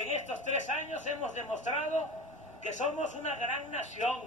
en estos tres años hemos demostrado que somos una gran nación,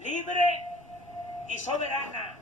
libre y soberana,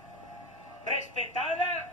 respetada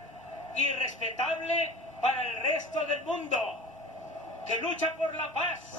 y respetable para el resto del mundo, que lucha por la paz.